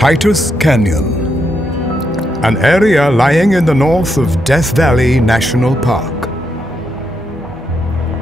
Titus Canyon, an area lying in the north of Death Valley National Park.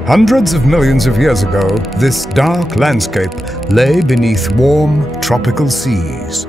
Hundreds of millions of years ago, this dark landscape lay beneath warm tropical seas.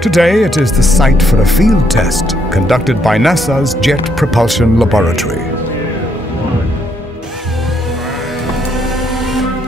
Today, it is the site for a field test conducted by NASA's Jet Propulsion Laboratory.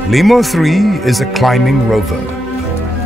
Lemur 3 is a climbing rover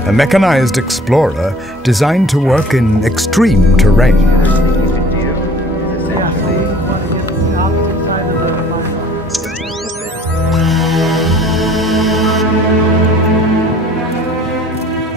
a mechanized explorer designed to work in extreme terrain.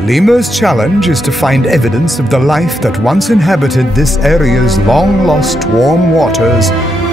Lemur's challenge is to find evidence of the life that once inhabited this area's long-lost warm waters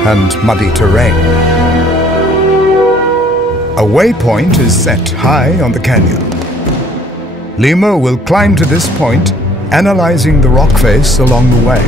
and muddy terrain. A waypoint is set high on the canyon. Lemur will climb to this point, analyzing the rock face along the way.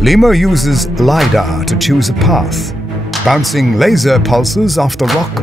Lemur uses LiDAR to choose a path, bouncing laser pulses off the rock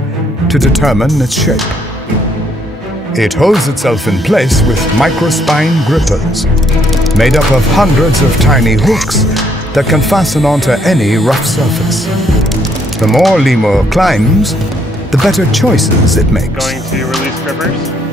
to determine its shape. It holds itself in place with microspine grippers, made up of hundreds of tiny hooks that can fasten onto any rough surface. The more Lemur climbs, the better choices it makes. Going to release grippers.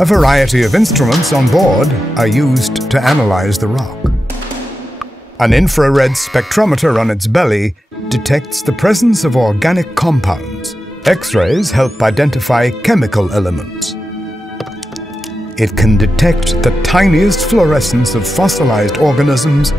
A variety of instruments on board are used to analyze the rock. An infrared spectrometer on its belly detects the presence of organic compounds. X-rays help identify chemical elements. It can detect the tiniest fluorescence of fossilized organisms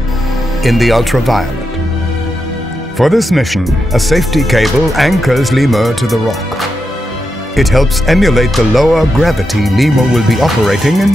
in the ultraviolet. For this mission, a safety cable anchors Lemur to the rock. It helps emulate the lower gravity Lemur will be operating in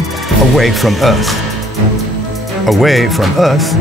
away from Earth. Away from Earth,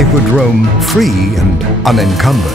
it would roam free and unencumbered.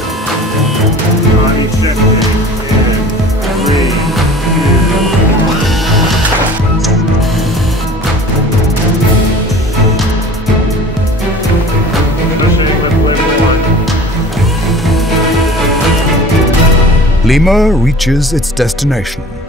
Lemur reaches its destination.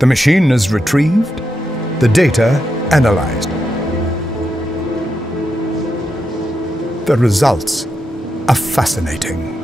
The machine is retrieved, the data analyzed. The results are fascinating.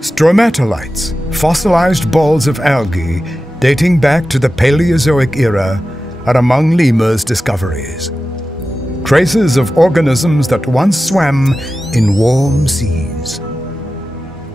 Stromatolites, fossilized balls of algae dating back to the Paleozoic era, are among Lemur's discoveries. Traces of organisms that once swam in warm seas.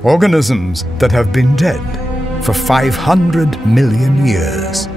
Organisms that have been dead for 500 million years.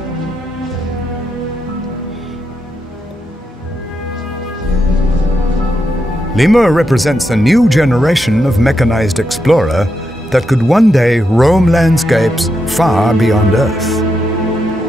Lemur represents a new generation of mechanized explorer that could one day roam landscapes far beyond Earth.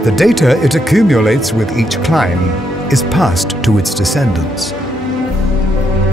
The data it accumulates with each climb is passed to its descendants.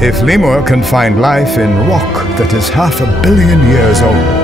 If Lemur can find life in rock that is half a billion years old,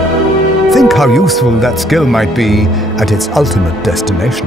Think how useful that skill might be at its ultimate destination.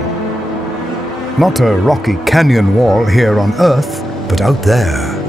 Not a rocky canyon wall here on Earth, but out there,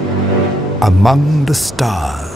among the stars.